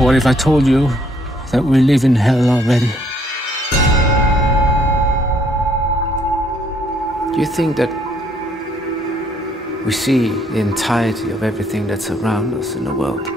What if I told you that we live in hell already? Do you think that we see the entirety of everything that's around us in the world?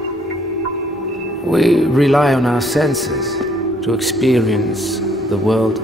We rely on our senses to experience the world.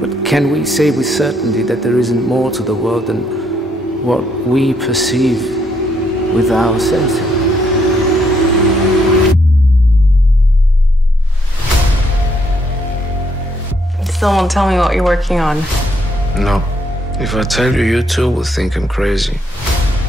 But can we say with certainty that there isn't more to the world than what we perceive with our senses? Still won't tell me what you're working on. No. If I tell you, you too will think I'm crazy.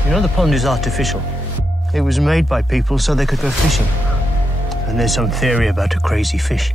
You know the pond is artificial. It was made by people so they could go fishing. And there's some theory about a crazy fish.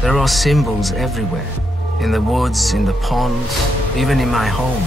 There are symbols everywhere. In the woods, in the ponds, even in my home.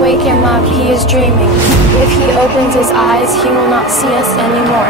wake him up, he is dreaming. If he opens his eyes, he will not see us anymore.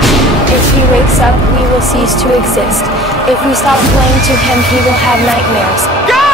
If he wakes up, we will cease to exist. If we stop playing to him, he will have nightmares. Gavin!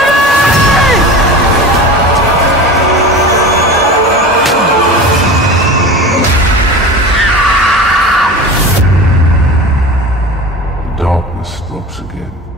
darkness drops again.